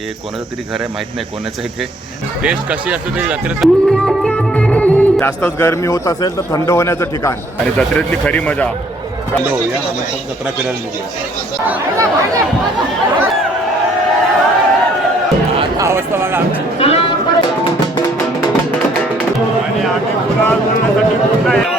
हे कोणाचं तरी घर आहे माहीत नाही कोणाचं इथे. टेस्ट कशी असते तरी जत्रेत? जास्तच गरमी होत असेल तर थंड होण्याचं ठिकाण. आणि जत्रेतली खरी मजा. थंड होऊया आणि मग जत्रा फिरायला निघूया. अवस्था बघा आमची. आणि आम्ही पुन्हा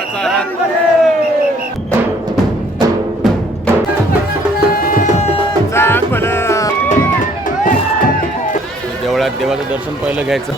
देवळात देवाचं दर्शन पहिलं घ्यायचं.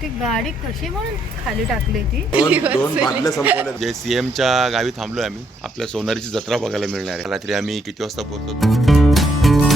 ती गाडी कशी म्हणून खाली टाकली ती? दोन दोन बाटल्या संपवल्या जे सीएमच्या गावी थांबलोय आम्ही. आपल्या सोनारीची जत्रा बघायला मिळणार आहे. रात्री आम्ही किती वाजता पोहोचतो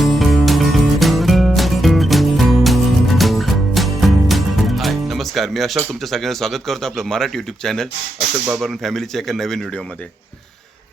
हाय नमस्कार. मी अशोक तुमच्या सगळ्यांचं स्वागत करतो आपलं मराठी यूट्यूब चॅनल अशोक बाबर फॅमिलीच्या एका नवीन व्हिडिओमध्ये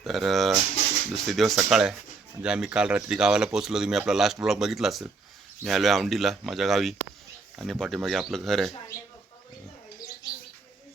तर दुसरे दिवस सकाळ आहे. म्हणजे आम्ही काल रात्री गावाला पोहोचलो. तुम्ही आपला लास्ट ब्लॉग बघितला असेल. मी आलो आहे औंडीला माझ्या गावी. आणि पाठीमागे आपलं घर आहे.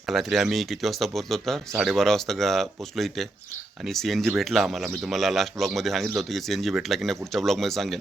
रात्री आम्ही किती वाजता पोहोचलो तर? साडेबारा वाजता गा पोचलो इथे. आणि सी एन जी भेटला आम्हाला. मी तुम्हाला लास्ट ब्लॉगमध्ये सांगितलं होतं की सी एन जी भेटला की नाही पुढच्या ब्लॉगमध्ये सांगेन.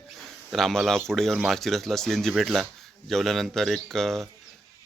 तर आम्हाला पुढे येऊन महाशिरसला सी एन जी भेटला. जेवल्यानंतर एक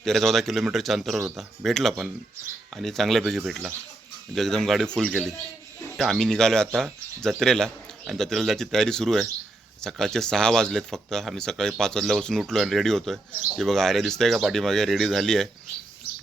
तेरा चौदा किलोमीटरच्या अंतरावर होता. भेटला पण. आणि चांगल्यापैकी भेटला. म्हणजे एकदम गाडी फुल केली. तर आम्ही निघालो आता जत्रेला. आणि जत्रेला जायची तयारी सुरू आहे. सकाळचे सहा वाजलेत फक्त. आम्ही सकाळी पाच वाजल्यापासून उठलो आणि रेडी होतो आहे ते बघा आर्या दिसतंय का? पाठीमागे रेडी झाली आहे.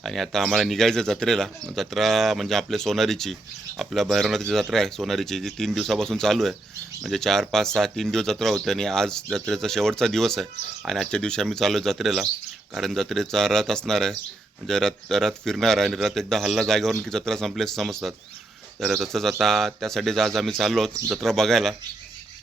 आणि आता आम्हाला निघायचं आहे जत्रेला. जत्रा म्हणजे आपल्या सोनारीची आपल्या भैरवनाथची जत्रा आहे सोनारीची जी तीन दिवसापासून चालू आहे. म्हणजे चार पाच सहा तीन दिवस जत्रा होते आणि आज जत्रेचा शेवटचा दिवस आहे. आणि आजच्या दिवशी आम्ही चालू आहे जत्रेला. कारण जत्रेचा रथ असणार आहे. म्हणजे रथ रथ फिरणार आहे आणि रथ एकदा हल्ला जागेवरून की जत्रा संपले समजतात. तर तसंच आता त्यासाठीच आज आम्ही चाललो आहोत जत्रा बघायला.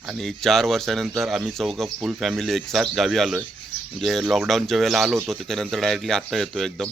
आणि चार वर्षानंतर आम्ही चौघं फुल फॅमिली एकसाथ गावी आलो आहे म्हणजे लॉकडाऊनच्या वेळेला आलो होतो त्याच्यानंतर डायरेक्टली आत्ता येतो एकदम.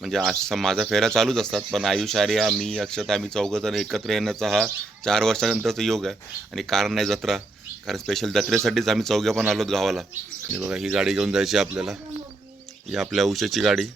म्हणजे असं माझा फेऱ्या चालूच असतात पण आयुष आर्या मी अक्षत आम्ही चौघंजण एकत्र येण्याचा हा चार वर्षानंतरचा योग आहे. आणि कारण नाही जत्रा कारण स्पेशल जत्रेसाठीच आम्ही चौघ्या पण आलोत गावाला. आणि बघा ही गाडी घेऊन जायची आपल्याला. ही आपल्या उषेची गाडी.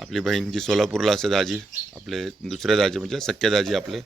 आपली बहीण जी सोलापूरला असते दाजी आपले दुसरे दाजी म्हणजे सख्या दाजी आपले.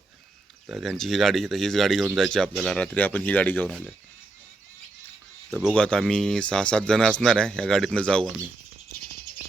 तर त्यांची ही गाडी तर हीच गाडी घेऊन जायची आपल्याला. रात्री आपण ही गाडी घेऊन आले तर बघू आता आम्ही सहा सात जण असणार आहे ह्या गाडीतनं जाऊ आम्ही.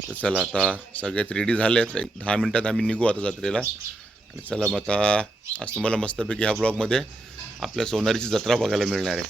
तर चला आता सगळेच रेडी झालेत एक दहा मिनटात आम्ही निघू आता जत्रेला. आणि चला मग आता आज तुम्हाला मस्तपैकी ह्या ब्लॉगमध्ये आपल्या सोनारीची जत्रा बघायला मिळणार आहे.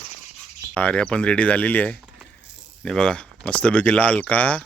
आर्या पण रेडी झालेली आहे. आणि बघा मस्तपैकी लाल का?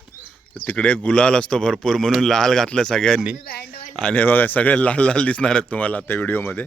तर तिकडे गुलाल असतो भरपूर म्हणून लाल घातलं सगळ्यांनी. आणि बघा सगळे लाल लाल दिसणार आहेत तुम्हाला आता व्हिडिओमध्ये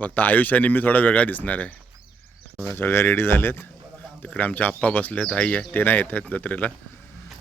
फक्त आयुष्याने मी थोडा वेगळा दिसणार आहे. सगळ्या सगळे रेडी झालेत. तिकडे आमचे आप्पा बसलेत आई आहे ते नाही येत आहेत जत्रेला.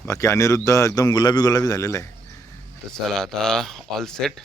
बाकी अनिरुद्ध एकदम गुलाबी गुलाबी झालेला आहे. तर चला आता ऑल सेट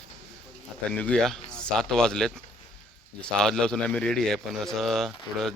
आता निघूया. सात वाजलेत. म्हणजे सहा वाजल्यापासून आम्ही रेडी आहे पण असं थोडं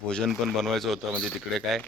भोजन पण बनवायचं होतं. म्हणजे तिकडे काय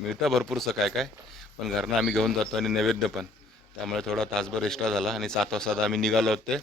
मिळतं भरपूरसं काय काय पण घरनं आम्ही घेऊन जातो आणि नैवेद्य पण. त्यामुळे थोडा तासभर एक्स्ट्रा झाला आणि सात वाजता आम्ही निघालो होते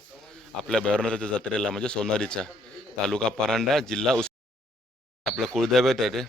आपल्या भैरवनाथाच्या जत्रेला म्हणजे सोनारीच्या तालुका परांडा जिल्हा उस आपलं कुळदैवत आहे ते.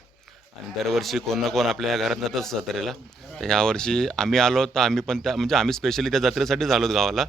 आणि दरवर्षी कोण ना कोण आपल्या या घरात जातात जत्रेला तर ह्या वर्षी आम्ही आलो तर आम्ही पण त्या म्हणजे आम्ही स्पेशली त्या जत्रेसाठीच आलो गावाला.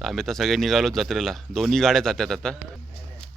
तर आम्ही तर सगळे निघालो जत्रेला. दोन्ही गाड्या जातात आता.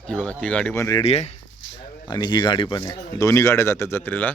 ती बघा ती गाडी पण रेडी आहे आणि ही गाडी पण आहे. दोन्ही गाड्या जातात जत्रेला.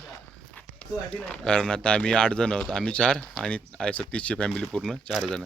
कारण आता आम्ही आठ जण आहोत. आम्ही चार आणि आहे सतीशची फॅमिली पूर्ण चार जण.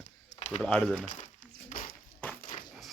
टोटल आठ जण.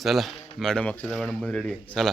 चला मॅडम अक्षता मॅडम पण रेडी आहे. चला.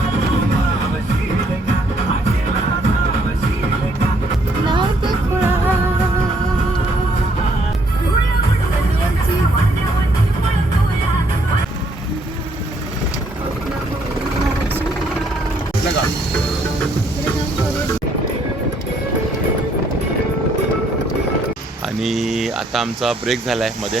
आणि आता आमचा ब्रेक झाला आहे मध्ये.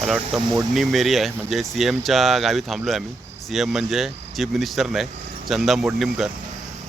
मला वाटतं मोडणी मेरी आहे. म्हणजे सी एमच्या गावी थांबलो आहे आम्ही. सी एम म्हणजे चीफ मिनिस्टर नाही चंदा मोडणीमकर.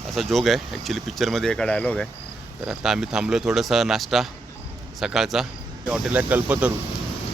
असा जोग आहे. ॲक्च्युली पिक्चरमध्ये एका डायलॉग आहे. तर आता आम्ही थांबलो आहे थोडंसं नाश्ता सकाळचा. हॉटेल आहे कल्पतरू.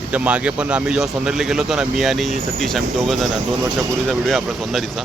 इथं मागे पण आम्ही जेव्हा सोंदरीला गेलो होतो ना मी आणि सतीश आम्ही दोघं जण. दोन वर्षापूर्वीचा व्हिडिओ आहे आपला सोंदारीचा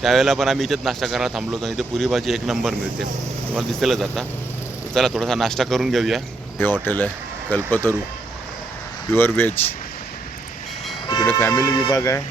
त्यावेळेला पण आम्ही इथेच नाश्ता करायला थांबलो होतो इथे पुरी भाजी एक नंबर मिळते. तुम्हाला दिसेलच आता. चला थोडासा नाश्ता करून घेऊया. हे हॉटेल आहे कल्पतरू प्युअर व्हेज. तिकडे फॅमिली विभाग आहे.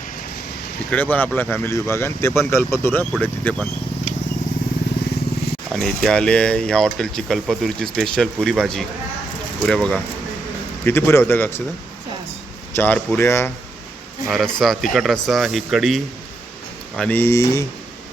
तिकडे पण आपला फॅमिली विभाग आहे आणि ते पण कल्पतरू आहे पुढे तिथे पण. आणि इथे आले ह्या हॉटेलची कल्पतरूची स्पेशल पुरी भाजी. पुऱ्या बघा. किती पुऱ्या होत्या का अक्षदा चार पुऱ्या हा रस्सा तिखट रस्सा ही कढी आणि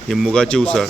ही मुगाची उसळ.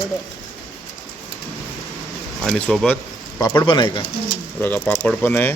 आणि सोबत पापड पण आहे का? बघा पापड पण आहे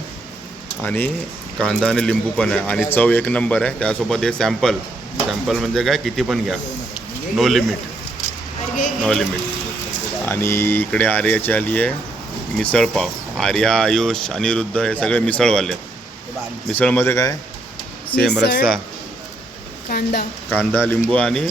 आणि कांदा आणि लिंबू पण आहे आणि चव एक नंबर आहे. त्यासोबत हे सॅम्पल. सॅम्पल म्हणजे काय? किती पण घ्या. नो लिमिट नो लिमिट आणि इकडे आर्याची आली आहे मिसळ पाव. आर्या आयुष अनिरुद्ध हे सगळे मिसळवाले आहेत. मिसळमध्ये काय? सेम. रस्सा. कांदा. कांदा लिंबू आणि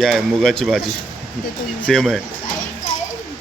या आहे मुगाची भाजी. सेम आहे.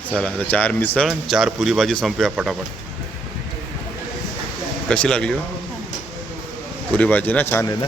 चला आता चार मिसळ आणि चार पुरी भाजी संपूया पटापट. कशी लागली हो? पुरी भाजी ना छान आहे ना?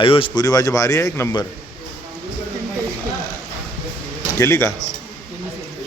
आयुष पुरी भाजी भारी आहे एक नंबर. केली का?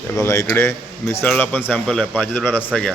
हे बघा इकडे मिसळला पण सॅम्पल आहे. पाहिजे तेवढा रस्सा घ्या.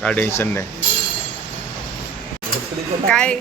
काय टेन्शन नाही. काय?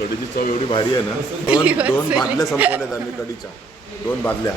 कढीची चव एवढी भारी आहे ना? दोन दोन बादल्या संपवल्यात आम्ही कढीच्या. दोन बादल्या.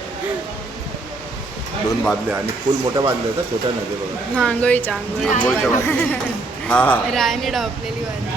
दोन बादल्या आणि फुल मोठ्या बादल्या होत्या छोट्या नाही बघा. आंघोळीच्या आंघोळीच्या बादल्या. हा. रायने डॉपलेली वाटली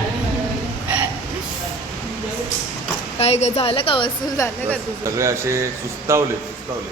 काय ग झालं का वसूल? झालं का तुझं? सगळे असे सुस्तावले सुस्तावले.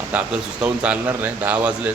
आता आपल्याला सुस्तावून चालणार नाही दहा वाजलेत.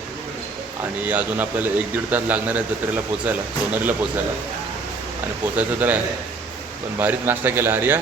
आणि अजून आपल्याला एक दीड तास लागणार आहे जत्रेला पोचायला सोनारीला पोचायला. आणि पोचायचं तर आहे. पण भारीच नाश्ता केला आर्या.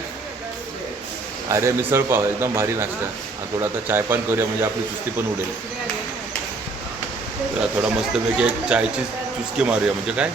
आर्या मिसळ पाव एकदम भारी नाश्ता. थोडा आता चायपान करूया म्हणजे आपली चुस्ती पण उडेल. तर थोडा मस्तपैकी एक चायची चुस्की मारूया. म्हणजे काय?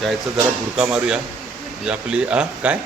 चायचं जरा बुडका मारूया. म्हणजे आपली आ काय?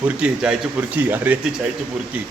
फुरकी चायची फुरकी. आर्याची चायची फुरकी.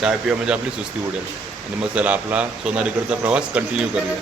चाय पिऊया म्हणजे आपली सुस्ती उडेल. आणि मग चला आपला सोनारीकडचा प्रवास कंटिन्यू करूया.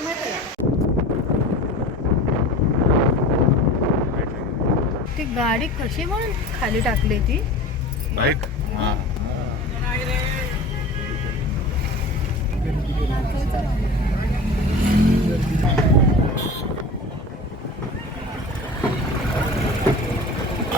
ती गाडी कशी म्हणून खाली टाकली ती? बाईक? हां.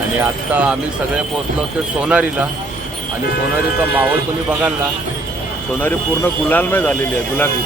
आणि आत्ता आम्ही सगळे पोचलो ते सोनारीला. आणि सोनारीचा माहोल तुम्ही बघाल ना सोनारी पूर्ण गुलालमय झालेली आहे गुलाबी.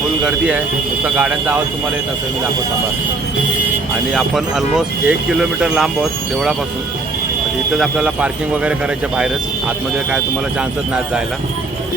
फुल गर्दी आहे. नुसता गाड्यांचा आवाज तुम्हाला येत असेल मी दाखवत थांबा. आणि आपण ऑलमोस्ट एक किलोमीटर लांब आहोत देवळापासून. म्हणजे इथंच आपल्याला पार्किंग वगैरे करायच्या बाहेरच. आतमध्ये काय तुम्हाला चान्सच नाही जायला.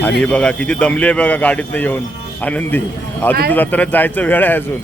आणि बघा किती दमली आहे बघा गाडीतनं येऊन. आनंदी. अजून तर जत्रेत जायचं वेळ आहे अजून.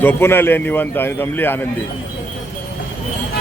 झोपून आली निवांत आणि आहे आनंदी.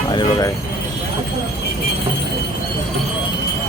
आणि बघा.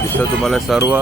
तिथं तुम्हाला सर्व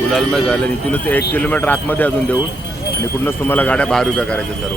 गुलालमय झालं. इथूनच एक किलोमीटर आतमध्ये अजून देऊन आणि इकडूनच तुम्हाला गाड्या बाहेर उभ्या करायच्या सर्व.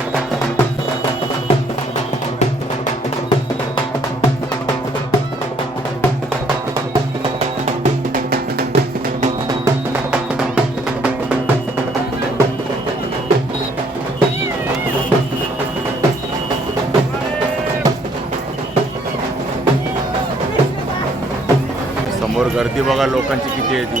लोकांची किती आहे ती?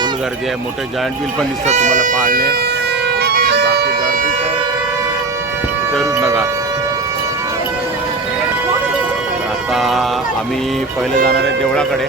फुल गर्दी आहे मोठे जायंट बिल पण दिसतात तुम्हाला पाळणे. बाकी गर्दी तर नका आता आम्ही पहिले जाणार आहे देवळाकडे.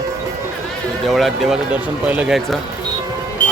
देवळात देवाचं दर्शन पहिलं घ्यायचं.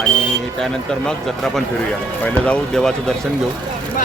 आणि त्यानंतर मग जत्रा पण फिरूया. पहिलं जाऊ देवाचं दर्शन घेऊ.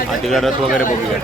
आणि तिकडे रथ वगैरे बघूया.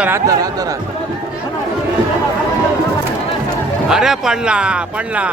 धर हात धर हात धर अरे पडला पडला.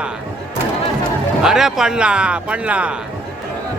अरे पडला पडला.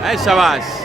ऐ सवास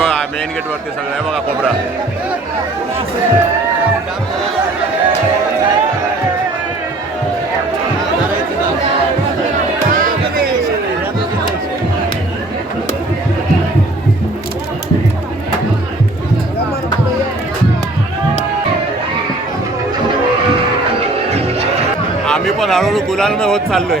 चाललोय.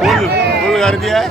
फुल फुल गर्दी आहे.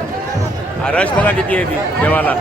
रश बघा किती आहे ती देवाला.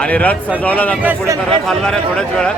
आणि रथ सजवला जातो पुढे तर रथ हलणार आहे थोड्याच वेळात.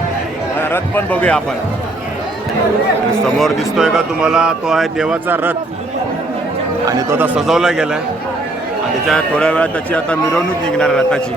रथ पण बघूया आपण. समोर दिसतोय का तुम्हाला? तो आहे देवाचा रथ. आणि तो आता सजवला गेलाय. आणि त्याच्या थोड्या वेळात त्याची आता मिरवणूक निघणार आहे रथाची.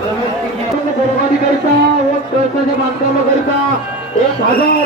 एक हजार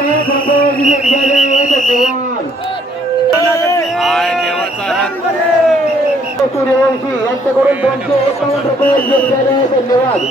दिले सूर्यवंशी यांच्याकडून दोनशे एकावन्न रुपये दिले गेले धन्यवाद.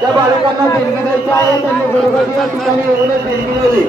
त्या बालकांना देणगी द्यायची आहे. त्यांनी गुरुगाडी या ठिकाणी येऊनच देणगी द्यावी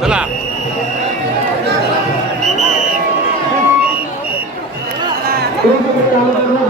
चला.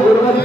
गुरुगाडी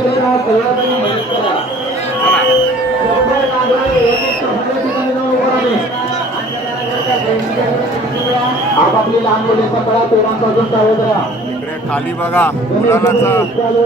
इकडे खाली बघा गुलालाचा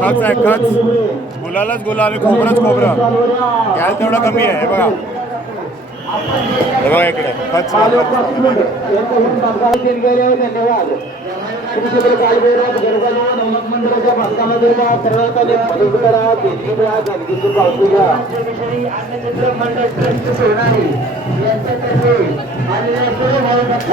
खच आहे खच. गुलालच गुलाल खोबरंच खोबरं. घ्यायला तेवढं कमी आहे हे बघा. बघा इकडे. खच आहे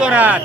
जोरात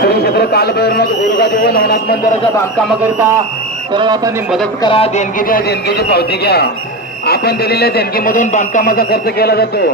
श्री क्षेत्र कालभैरव गुरुगादेव नवनाथ मंदिराच्या बांधकामाकरिता सर्वांनी मदत करा देणगी द्या देणगीची पावती घ्या आपण दिलेल्या देणगीमधून बांधकामाचा खर्च केला जातो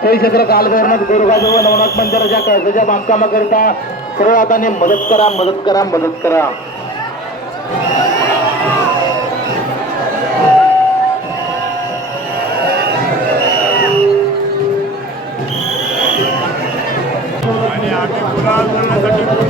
श्री क्षेत्र कालभैरव गुरुगादेव नवनाथ मंदिराच्या कर्जाच्या बांधकामाकरिता सर्वांनी मदत करा मदत करा मदत करा.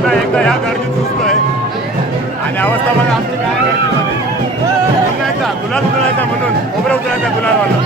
पुन्हा एकदा ह्या गर्दीत घुसलोय आणि अवस्था बघा आमची काय गर्दीमध्ये पुन्हा एकदा गुलाल उतरायचा म्हणून खोबरं उतरायचा गुलालवाला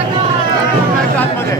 पुन्हा एकदा आतमध्ये.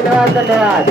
धन्यवाद. धन्यवाद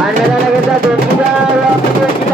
अन्नदानकरता दोनशेच्या वापराची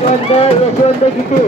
यशवंत यशवंत गीते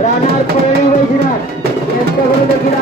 राहणार परळी वैजनाथ यांच्याकडून देखील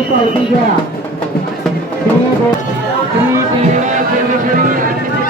चित्रपट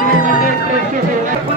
मंडळ ट्रस्टचे सेवक.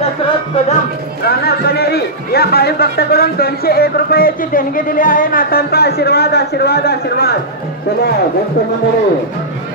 दशरथ कदम राणा कनेरी या भाई भक्ताकडून दोनशे एक रुपयाची देणगी दिली आहे नाथांचा आशीर्वाद आशीर्वाद आशीर्वाद चला भक्त मंडळी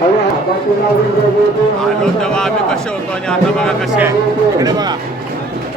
आलो तेव्हा आम्ही कसे होतो आणि आता बघा कसे आहे. इकडे बघा.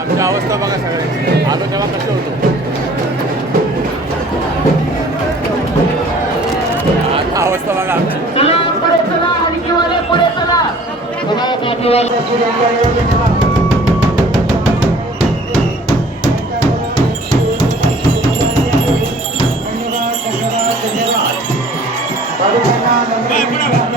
आमची अवस्था बघा सगळ्यांची. आता तेव्हा कसे होतो. अवस्था बघा. आमची पुढे चला.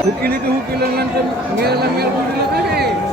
आणखी वाले पुढे चला चला काठीवाल्याची देणगी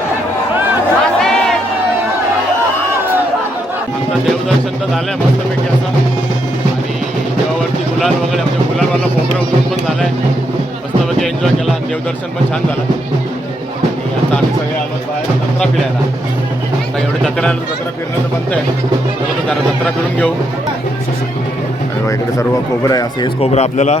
खोबरं आपल्याला.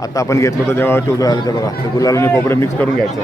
आता आपण घेतलं होतं जेव्हा टू आलं ते बघा. ते गुलाल खोबरं मिक्स करून घ्यायचं.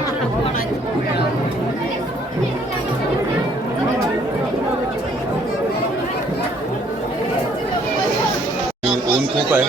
ऊन खूप आहे.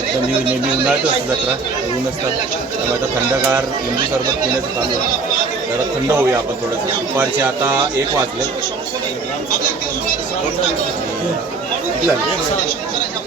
एकदम ही नेहमी उन्हाळ्यात असतं जत्रा. ऊन असतात. त्यामुळे आता थंडगार लिंबू सरबत पिण्याचं चालू आहे. जरा थंड होऊया आपण थोडंसं. दुपारचे आता एक वाजले.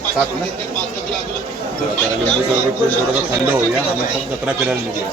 सात ना तर जरा लिंबू सरबत पिऊन थोडंसं थंड होऊया आणि मग जत्रा फिरायला निघूया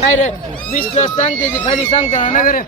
काय रे वीस प्लस सांगते ती खाली सांगता ना नगर हे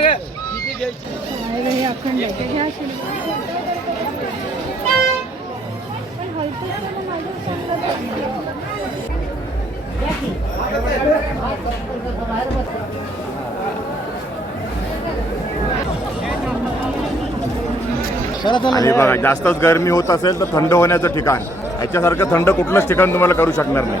आणि बघा जास्तच गरमी होत असेल तर थंड होण्याचं ठिकाण. याच्यासारखं थंड कुठलंच ठिकाण तुम्हाला करू शकणार नाही.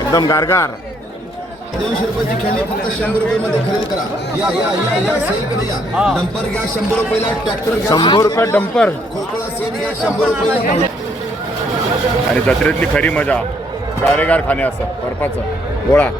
एकदम गारगार. दोनशे रुपयाची खेळणी फक्त शंभर खरेदी करा. या या या या सेल कडे या डंपर घ्या शंभर रुपयाला ट्रॅक्टर घ्या. शंभर रुपये डंपर. खोकळा सेट घ्या शंभर रुपयाला आणि जत्रेतली खरी मजा. गारेगार खाणे असं बर्फाचं. गोळा.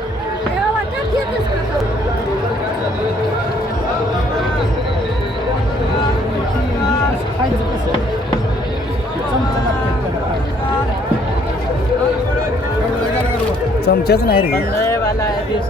चमच्याच नाही रे.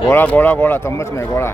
गोळा गोळा गोळा. चम्मच नाही गोळा.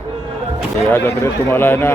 या जत्रेत तुम्हाला आहे ना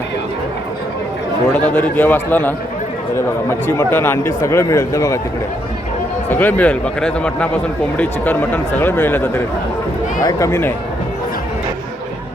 थोडासा जरी देव असला ना तरी बघा मच्छी मटण अंडी सगळं मिळेल ते बघा तिकडे. सगळं मिळेल. बकऱ्याच्या मटणापासून कोंबडी चिकन मटण सगळं मिळेल या जत्रेत काय कमी नाही.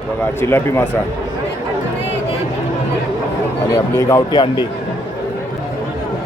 बघा चिलापी मासा. आणि आपली गावठी अंडी.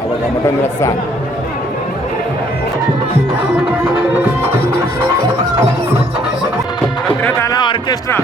बघा मटण रस्सा. जत्रेत आला ऑर्केस्ट्रा.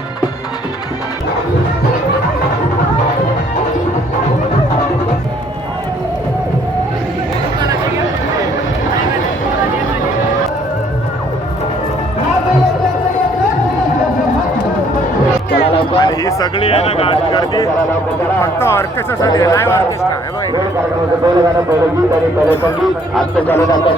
आणि ही सगळी आहे ना गा- गर्दी. फक्त ऑर्केस्ट्रासाठी लाईव्ह ऑर्केस्ट्रा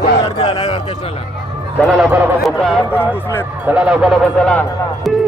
हे गर्दी आहे लाईव्ह ऑर्केस्ट्राला चला लवकर लवकर पोचा. घुसलेत चला लवकर लवकर चला.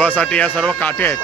देवासाठी या सर्व काठे आहेत.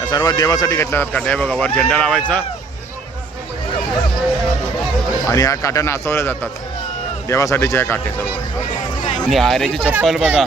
या सर्व देवासाठी घेतल्या जातात काठ्या बघा वर झेंडा लावायचा. आणि ह्या काठ्या नाचवल्या जातात. देवासाठीच्या या काठ्या सर्व. आणि आर्याची चप्पल बघा.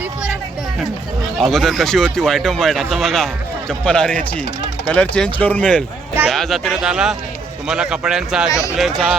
अगोदर कशी होती? व्हाईट अँड व्हाईट आता बघा चप्पल आर्याची. कलर चेंज करून मिळेल. या जत्रेत आला तुम्हाला कपड्यांचा चपलेचा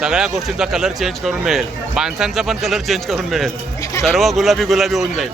सगळ्या गोष्टींचा कलर चेंज करून मिळेल. माणसांचा पण कलर चेंज करून मिळेल. सर्व गुलाबी गुलाबी होऊन जाईल.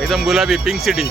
एकदम गुलाबी पिंक सिटी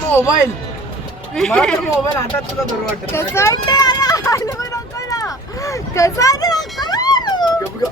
मोबाईल मोबाईल हातात वाटत कसं? आलं बरं नको ना. कसं आलं नको ना?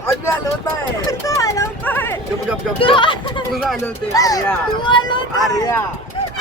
आम्ही आलो होत नाही तू आला पण. गप गप गप तू- तुझं आलं होते आर्या तू आला होता. आर्या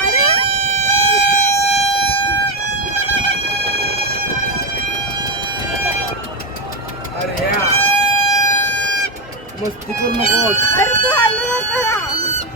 अरे आर्या मस्ती करू नकोस नको.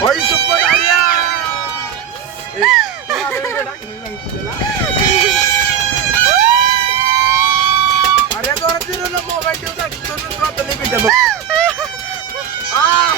होय सुपर आर्या ए, तुला आलं का डाक? मी सांगतो तुला. आर्या जोरात फिरव ना मोबाईल आता नाही बघ आ!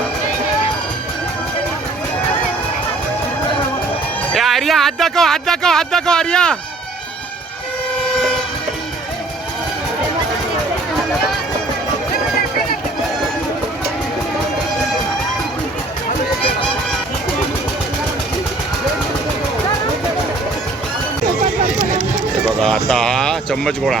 बघा आता हा चम्मच गोळा.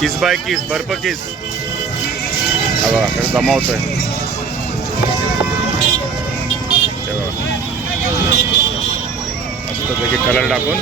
किस बाय किस बर्फ किस. हा बघा कसं जमावतोय हे मस्तपैकी कलर टाकून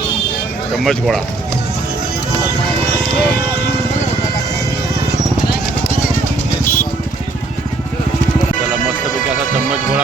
चम्मच गोळा.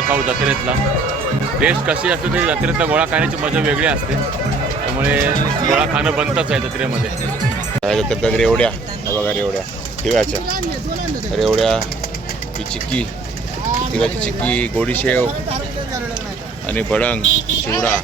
खाऊ जत्रेतला. टेस्ट कशी असते तरी जत्रेतला गोळा खाण्याची मजा वेगळी असते. त्यामुळे गोळा खाणं बनतच आहे जत्रेमध्ये. जत्रेत रेवड्या हा बघा रेवड्या तिळाच्या. रेवड्या ही चिक्की. तिळाची चिक्की गोडी शेव. आणि बडंग चिवडा.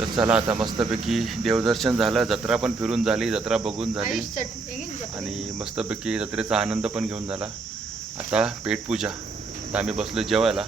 तर चला आता मस्तपैकी देवदर्शन झालं. जत्रा पण फिरून झाली जत्रा बघून झाली. आणि मस्तपैकी जत्रेचा आनंद पण घेऊन झाला. आता पेटपूजा. आता आम्ही बसलो जेवायला.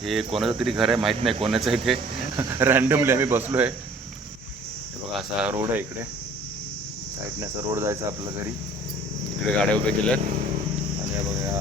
हे कोणाचं तरी घर आहे माहीत नाही कोणाचं आहे ते. रँडमली आम्ही बसलो आहे बघा असा रोड आहे इकडे. साईडने असा रोड जायचा आपल्या घरी. इकडे गाड्या उभ्या केल्यात. आणि बघा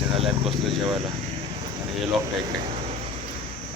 जगाला आम्ही बसलो जेवायला. आणि हे लॉक आहे इकडे.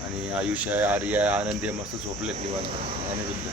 आणि आयुष आहे आर्य आहे आनंदी आहे मस्त झोपले निवांत. अनिरुद्ध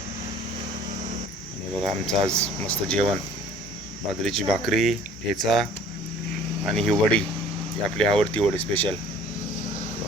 आणि बघा आमचं आज मस्त जेवण. बाजरीची भाकरी ठेचा आणि ही वडी. आपली आवडती वडी स्पेशल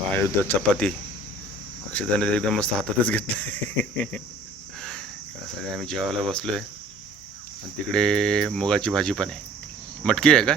अनिरुद्ध चपाती. अक्षताने तर एकदम मस्त हातातच घेतलं सगळे आम्ही जेवायला बसलो आहे आणि तिकडे मुगाची भाजी पण आहे. मटकी आहे का?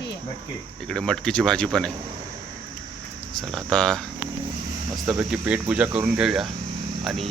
इकडे मटकीची भाजी पण आहे. चला आता मस्तपैकी पेटपूजा करून घेऊया. आणि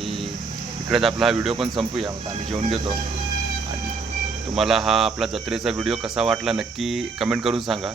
इकडेच आपला हा व्हिडिओ पण संपूया. आता आम्ही जेवून घेतो. आणि तुम्हाला हा आपला जत्रेचा व्हिडिओ कसा वाटला नक्की कमेंट करून सांगा.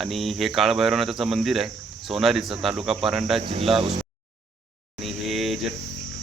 आणि हे काळभैरवनाथाचं मंदिर आहे सोनारीचं तालुका परांडा जिल्हा आणि हे जे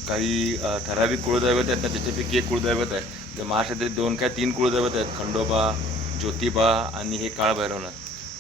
काही ठराविक कुळदैवत आहेत ना त्याच्यापैकी एक कुळदैवत आहे. ते महाराष्ट्रातील दोन काय तीन कुळदैवत आहेत खंडोबा ज्योतिबा आणि हे काळभैरवनाथ.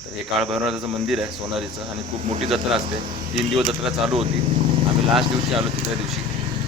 तर हे काळभैरवनाथाचं मंदिर आहे सोनारीचं आणि खूप मोठी जत्रा असते. तीन दिवस जत्रा चालू होती. आम्ही लास्ट दिवशी आलो तिसऱ्या दिवशी.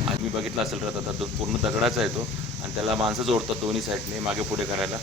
आम्ही बघितला बघितलं असेल रथ आता तो पूर्ण दगडाचा येतो आणि त्याला माणसं जोडतात दोन्ही साईडने मागे पुढे करायला.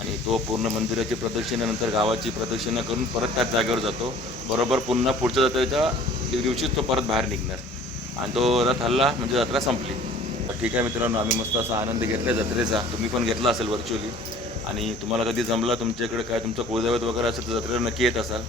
आणि तो पूर्ण मंदिराची प्रदक्षिणेनंतर गावाची प्रदक्षिणा करून परत त्याच जागेवर जातो. बरोबर पुन्हा पुढच्या जत्रेच्या दिवशीच तो परत बाहेर निघणार. आणि तो रथ हल्ला म्हणजे जत्रा संपली. ठीक आहे मित्रांनो आम्ही मस्त असा आनंद घेतला जत्रेचा. तुम्ही पण घेतला असेल व्हर्च्युअली आणि तुम्हाला कधी जमला तुमच्याकडे काय तुमचं कुळदैवत वगैरे असेल तर जत्रेला नक्की येत असाल.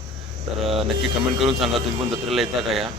तर नक्की कमेंट करून सांगा. तुम्ही पण जत्रेला येता का या?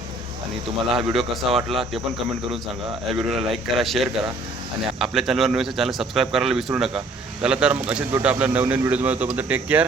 आणि तुम्हाला हा व्हिडिओ कसा वाटला ते पण कमेंट करून सांगा. या व्हिडिओला लाईक करा शेअर करा. आणि आपल्या चॅनलवर नवीन चॅनल सबस्क्राईब करायला विसरू नका. चला तर मग असेच भेटू आपल्या नवीन नवीन व्हिडिओमध्ये तोपर्यंत take care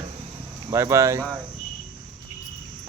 bye bye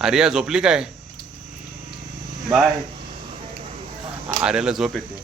Arya झोपली काय? बाय आर्याला झोप येते.